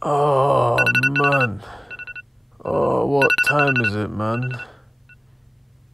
Oh man. Oh, what time is it, man?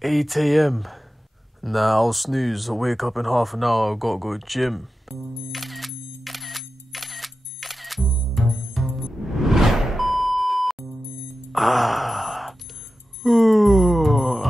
8 a.m. Nah, I'll snooze. I'll wake up in half an hour. I've got to go to gym. Ah. Ooh.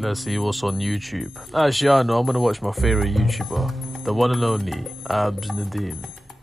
Let's see what's on YouTube. Actually, I know. I'm gonna watch my favorite YouTuber, the one and only Abz Nadeem.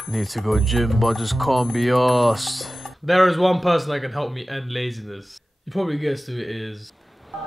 Need to go gym, but just can't be asked. There is one person that can help me end laziness. You probably guessed who it is. The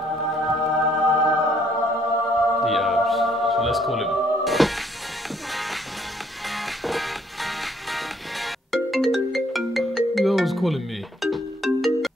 Abz. So let's call him. Who was calling me?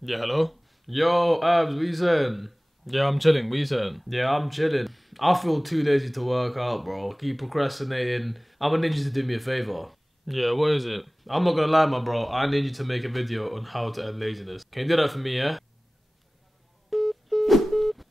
Yeah, hello? Yo, Abz, what you saying? Yeah, I'm chilling. What you saying? Yeah, I'm chilling. I feel too lazy to work out, bro. Keep procrastinating. I'm gonna need you to do me a favor. Yeah, what is it? I'm not gonna lie, my bro. I need you to make a video on how to end laziness. Can you do that for me, yeah?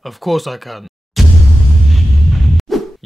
Of course I can.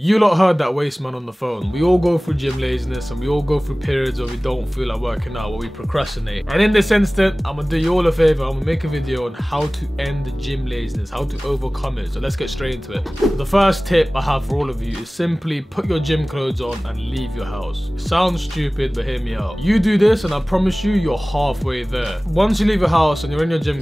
You lot heard that waste man on the phone. We all go through gym laziness and we all go through periods where we don't feel like working out, where we procrastinate. And in this instant, I'm gonna do you all a favor. I'm gonna make a video on how to end the gym laziness, how to overcome it. So let's get straight into it. The first tip I have for all of you is simply put your gym clothes on and leave your house. Sounds stupid, but hear me out. You do this and I promise you, you're halfway there. Once you leave your house and you're in your gym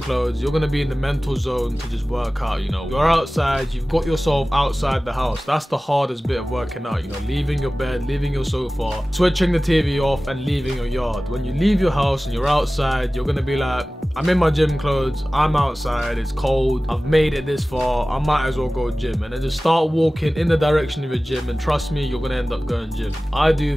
clothes, you're gonna be in the mental zone to just work out, you know. You're outside, you've got yourself outside the house. That's the hardest bit of working out, you know, leaving your bed, leaving your sofa, switching the TV off and leaving your yard. When you leave your house and you're outside, you're gonna be like, I'm in my gym clothes, I'm outside, it's cold, I've made it this far, I might as well go gym. And then just start walking in the direction of your gym and trust me, you're gonna end up going gym. I do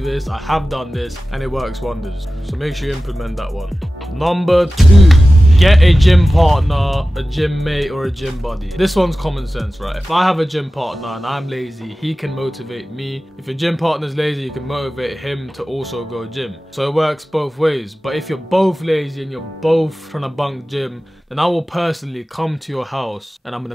this, I have done this, and it works wonders. So make sure you implement that one. Number two. Get a gym partner, a gym mate, or a gym buddy. This one's common sense, right? If I have a gym partner and I'm lazy, he can motivate me. If your gym partner's lazy, you can motivate him to also go gym. So it works both ways. But if you're both lazy and you're both trying to bunk gym, then I will personally come to your house and I'm gonna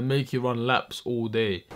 make you run laps all day.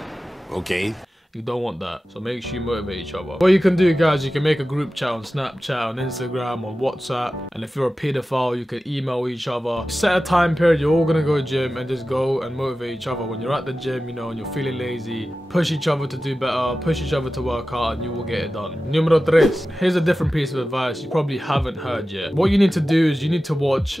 Okay. You don't want that. So make sure you motivate each other. What you can do, guys, you can make a group chat on Snapchat, on Instagram, on WhatsApp. And if you're a pedophile, you can email each other. Set a time period, you're all gonna go to gym and just go and motivate each other. When you're at the gym, you know, and you're feeling lazy, push each other to do better, push each other to work hard, and you will get it done. Numero tres. Here's a different piece of advice you probably haven't heard yet. What you need to do is you need to watch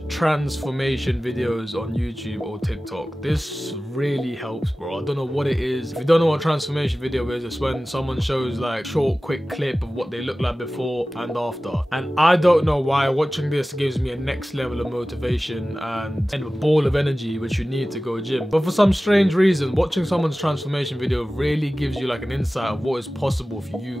transformation videos on YouTube or TikTok. This really helps, bro. I don't know what it is. If you don't know what transformation video is, it's when someone shows like short, quick clip of what they look like before and after. And I don't know why watching this gives me a next level of motivation and, and a ball of energy which you need to go gym. But for some strange reason, watching someone's transformation video really gives you like an insight of what is possible if you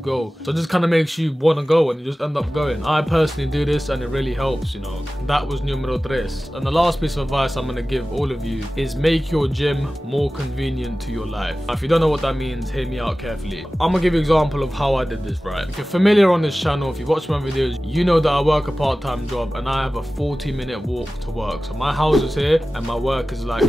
go. So it just kind of makes you want to go and you just end up going. I personally do this and it really helps, you know. That was numero tres. And the last piece of advice I'm going to give all of you is make your gym more convenient to your life. Now, if you don't know what that means, hear me out carefully. I'm gonna give you an example of how I did this, right? If you're familiar on this channel, if you watch my videos, you know that I work a part-time job and I have a 40 minute walk to work. So my house is here and my work is like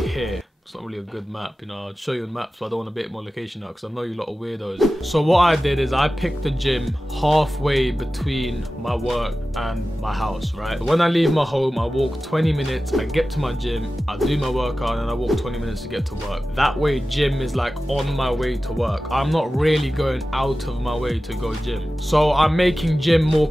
here. It's not really a good map, you know. I'll show you the map, so I don't want to bit more location out because I know you a lot of weirdos. So what I did is I picked a gym halfway between my work and my house, right? When I leave my home, I walk 20 minutes, I get to my gym, I do my workout, and I walk 20 minutes to get to work. That way, gym is like on my way to work. I'm not really going out of my way to go gym. So I'm making gym more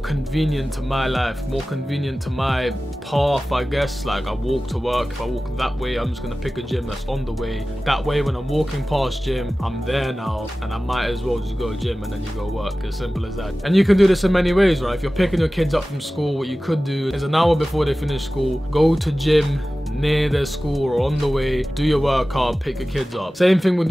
convenient to my life, more convenient to my path, I guess. Like I walk to work, if I walk that way, I'm just gonna pick a gym that's on the way. That way, when I'm walking past gym, I'm there now, and I might as well just go to gym and then you go work. As simple as that. And you can do this in many ways, right? If you're picking your kids up from school, what you could do is an hour before they finish school, go to gym near their school or on the way, do your workout, pick your kids up. Same thing with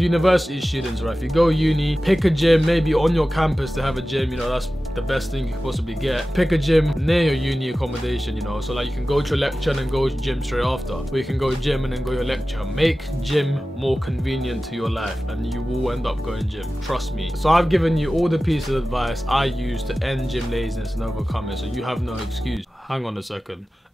university students, right? If you go uni, pick a gym, maybe on your campus to have a gym, you know, that's the best thing you could possibly get. Pick a gym near your uni accommodation, you know, so like you can go to your lecture and then go to gym straight after. Or you can go gym and then go to your lecture. Make gym more convenient to your life and you will end up going gym. Trust me. So I've given you all the pieces of advice I use to end gym laziness and overcome it. So you have no excuse. Hang on a second.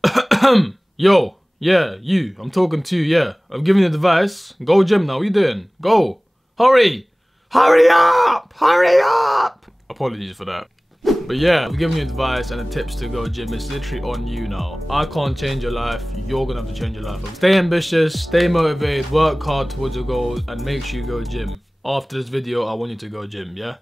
Yo, yeah, you. I'm talking to you, yeah. I've given you advice. Go gym now. What you doing? Go. Hurry. Hurry up! Hurry up! Apologies for that. But yeah, I've given you advice and the tips to go gym. It's literally on you now. I can't change your life. You're gonna have to change your life. Stay ambitious, stay motivated, work hard towards your goals, and make sure you go gym. After this video, I want you to go gym, yeah?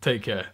Take care.